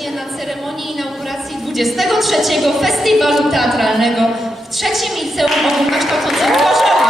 serdecznie na ceremonii inauguracji 23 Festiwalu Teatralnego w trzecim Liceum Ogólnokształcącym w Gorzowie.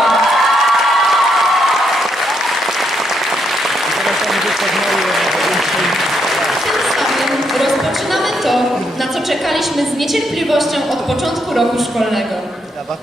Tym samym rozpoczynamy to, na co czekaliśmy z niecierpliwością od początku roku szkolnego.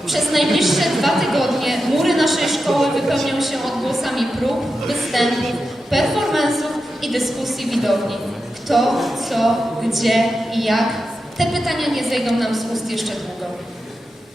Przez najbliższe dwa tygodnie mury naszej szkoły wypełnią się odgłosami prób, występów, performance'ów i dyskusji widowni. Kto, co, gdzie i jak? Te pytania nie zejdą nam z ust jeszcze długo.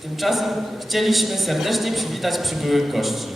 Tymczasem chcieliśmy serdecznie przywitać przybyłych gości.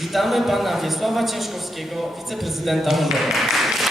Witamy pana Wiesława Ciężkowskiego, wiceprezydenta Chorzowa.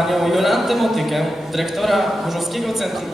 Panią Jolantę Motykę, dyrektora Chorzowskiego Centrum.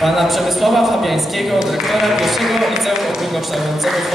Pana Przemysława Fabiańskiego, dyrektora pierwszego Liceum Ogólnokształcącego w.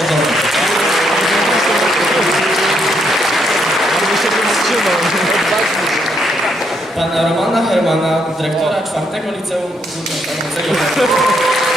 Pana Romana Hermana, dyrektora czwartego Liceum Ogólnokształcącego w.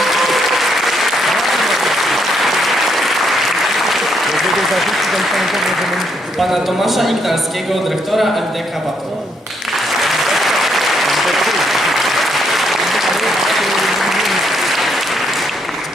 Pana Tomasza Ignalskiego, dyrektora MDK Bator.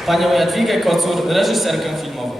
Panią Jadwigę Kocur, reżyserkę filmową.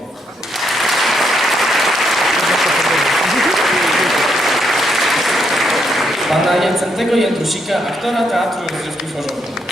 Pana Jacentego Jędrusika, aktora Teatru Rozrywki w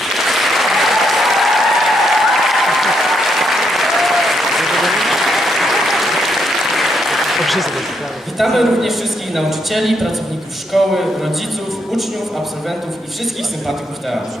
Witamy również wszystkich nauczycieli, pracowników szkoły, rodziców, uczniów, absolwentów i wszystkich sympatyków teatru.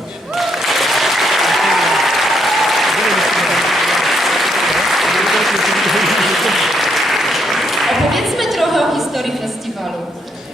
Opowiedzmy trochę o historii festiwalu.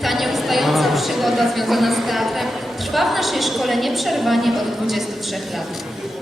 Ta nieustająca przygoda związana z teatrem trwa w naszej szkole nieprzerwanie od 23 lat.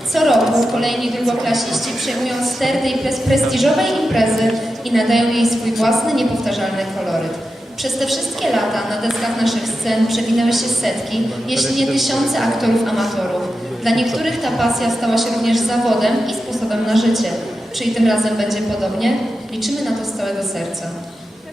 Co roku kolejni drugoklasiści przejmują ster tej pres- prestiżowej imprezy i nadają jej swój własny, niepowtarzalny koloryt. Przez te wszystkie lata na deskach naszych scen przewinęły się setki, jeśli nie tysiące aktorów amatorów. Dla niektórych ta pasja stała się również zawodem i sposobem na życie. Czy i tym razem będzie podobnie? Liczymy na to z całego serca.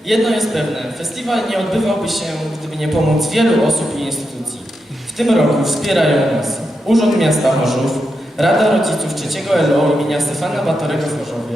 Jedno jest pewne, festiwal nie odbywałby się, gdyby nie pomoc wielu osób i instytucji. W tym roku wspierają nas Urząd Miasta Chorzów, Rada Rodziców trzeciego LO imienia Stefana Batorego w Chorzowie,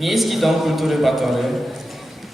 Miejski Dom Kultury Batory,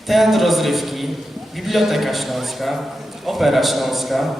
Teatr Rozrywki, Biblioteka Śląska, Opera Śląska,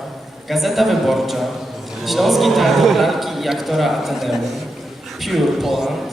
Gazeta Wyborcza, Śląski Teatr Lalki i Aktora Ateneum, Pure Poland,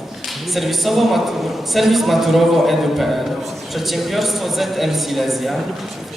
Serwisowo matur, serwis maturowo edu.pl, przedsiębiorstwo ZM Silesia,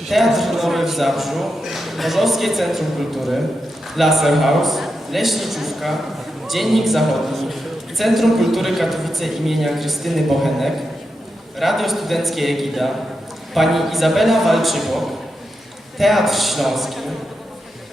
Teatr Nowy w Zabrzu, Morzowskie Centrum Kultury, Laser House, Leśniczówka, Dziennik Zachodni, Centrum Kultury Katowice imienia Krystyny Bochenek, Radio Studenckie Egida, pani Izabela Walczybok, Teatr Śląski,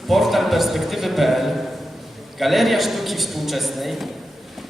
portal Perspektywy.pl, Galeria Sztuki Współczesnej,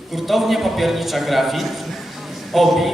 Hurtownia Papiernicza Grafit, OBI,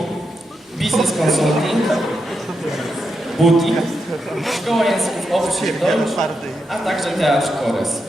Business Consulting, Butik, Szkoła Języków Obcych a także Teatr Kores.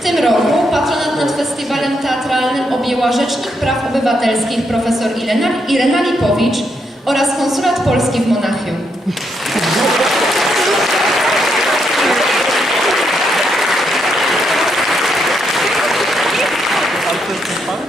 W tym roku patronat nad festiwalem teatralnym objęła Rzecznik Praw Obywatelskich profesor Irena, Irena Lipowicz oraz Konsulat Polski w Monachium.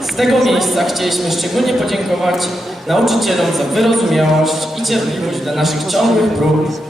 Z tego miejsca chcieliśmy szczególnie podziękować nauczycielom za wyrozumiałość i cierpliwość dla naszych ciągłych prób,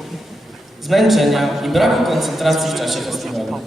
zmęczenia i braku koncentracji w czasie festiwalu.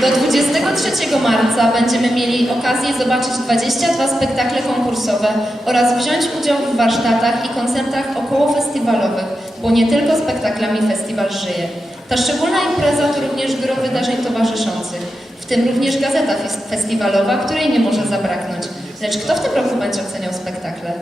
Do 23 marca będziemy mieli okazję zobaczyć 22 spektakle konkursowe oraz wziąć udział w warsztatach i koncertach okołofestiwalowych, bo nie tylko spektaklami festiwal żyje. Ta szczególna impreza to również gro wydarzeń towarzyszących, w tym również gazeta fes- festiwalowa, której nie może zabraknąć. Lecz kto w tym roku będzie oceniał spektakle?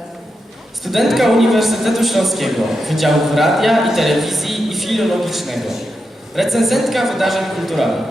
Studentka Uniwersytetu Śląskiego, Wydziałów Radia i Telewizji i Filologicznego. Recenzentka wydarzeń kulturalnych.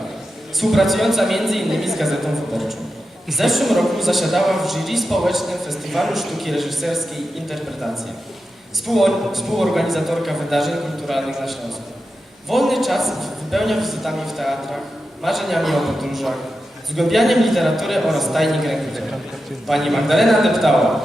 współpracująca m.in. z Gazetą Wyborczą. W zeszłym roku zasiadała w jury społecznym Festiwalu Sztuki Reżyserskiej Interpretacja. Współor- współorganizatorka wydarzeń kulturalnych na Śląsku. Wolny czas wypełnia wizytami w teatrach, marzeniami o podróżach, zgłębianiem literatury oraz tajnik rękodzieła. Pani Magdalena Deptała.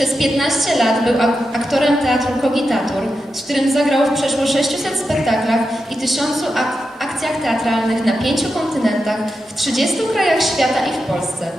Przez 15 lat był ak- aktorem teatru Kogitatur, z którym zagrał w przeszło 600 spektaklach i tysiącu ak- akcjach teatralnych na pięciu kontynentach, w 30 krajach świata i w Polsce.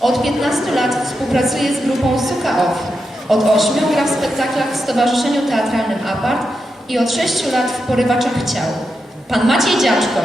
Od 15 lat współpracuje z grupą Suka Off. Od 8 gra w spektaklach w Stowarzyszeniu Teatralnym Apart i od 6 lat w Porywaczach Ciał. Pan Maciej Dziaczko.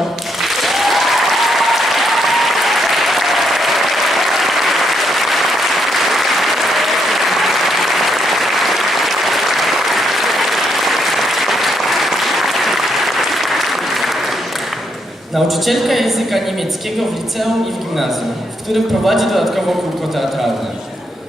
Nauczycielka języka niemieckiego w liceum i w gimnazjum, w którym prowadzi dodatkowo kółko teatralne.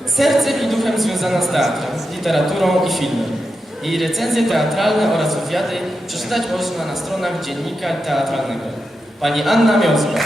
Sercem i duchem związana z teatrem, literaturą i filmem. Jej recenzje teatralne oraz wywiady przeczytać można na stronach Dziennika Teatralnego. Pani Anna Miozga.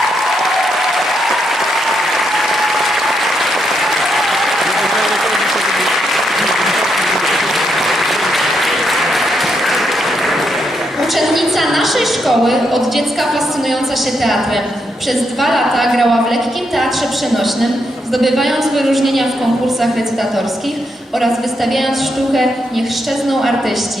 Naszej szkoły, od dziecka fascynująca się teatrem. Przez dwa lata grała w lekkim teatrze przenośnym, zdobywając wyróżnienia w konkursach recytatorskich oraz wystawiając sztukę Niech szczezną artyści.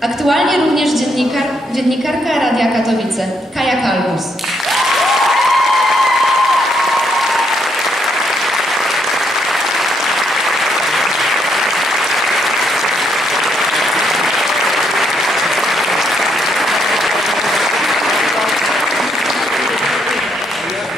Aktualnie również dziennikar, dziennikarka Radia Katowice, Kaja Kalbus.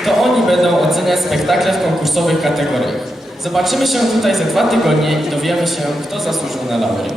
To oni będą oceniać spektakle w konkursowych kategoriach. Zobaczymy się tutaj za dwa tygodnie i dowiemy się, kto zasłużył na laury.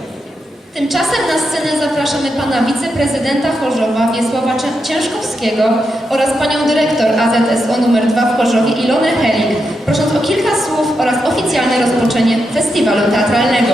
Tymczasem na scenę zapraszamy pana wiceprezydenta Chorzowa Wiesława Ciężkowskiego oraz panią dyrektor AZSO nr 2 w Chorzowie Ilonę Helik, prosząc o kilka słów oraz oficjalne rozpoczęcie festiwalu teatralnego.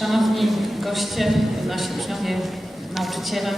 Szanowni goście, nasi uczniowie, nauczyciele,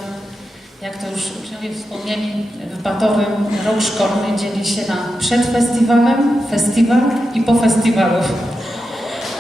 jak to już uczniowie wspomnieli, w Batorym rok szkolny dzieli się na przed festiwalem, festiwal i po festiwalu.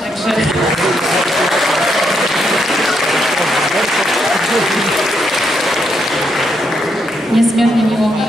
Także Niezmiernie miło mi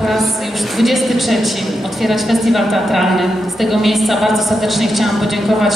po raz już 23 otwierać festiwal teatralny. Z tego miejsca bardzo serdecznie chciałam podziękować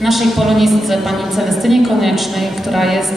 naszej polonistce, pani Celestynie Konecznej, która jest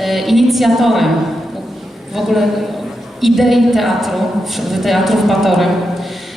e, inicjatorem w ogóle idei teatru, teatru w Batorym.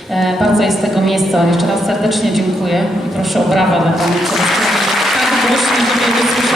E, bardzo jej z tego miejsca jeszcze raz serdecznie dziękuję i proszę o brawa dla pani Celestyny. Tak głośno,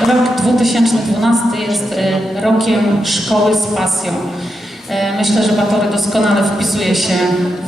Rok, rok 2012 jest e, rokiem szkoły z pasją. E, Myślę, że Batory doskonale wpisuje się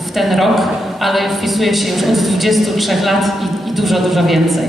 w ten rok, ale wpisuje się już od 23 lat i, i dużo, dużo więcej.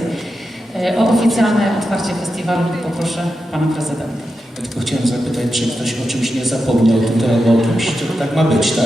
E, O oficjalne otwarcie festiwalu poproszę pana prezydenta. Ja tylko chciałem zapytać, czy ktoś o czymś nie zapomniał tutaj albo o czymś, czy tak ma być, tak?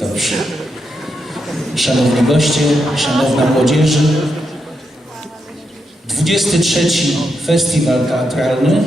Dobrze. Szanowni goście, szanowna młodzieży, 23 Festiwal Teatralny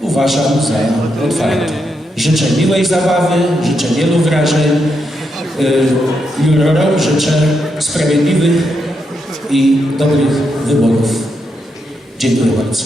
uważam za otwarty. Życzę miłej zabawy, życzę wielu wrażeń. Yy, Jurorom życzę sprawiedliwych i dobrych wyborów. Dziękuję bardzo.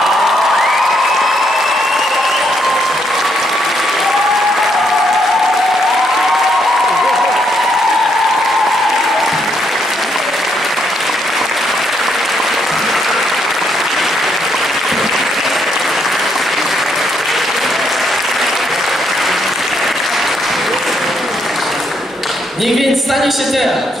Stanie się teatr.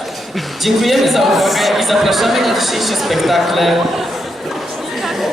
Dziękujemy za uwagę i zapraszamy na dzisiejsze spektakle.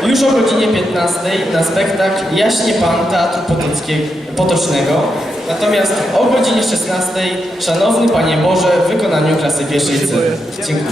Już o godzinie 15 na spektakl Jaśnie Pan Teatru Potocznego. Natomiast o godzinie 16 Szanowny Panie Boże w wykonaniu klasy pierwszej C. Dziękuję.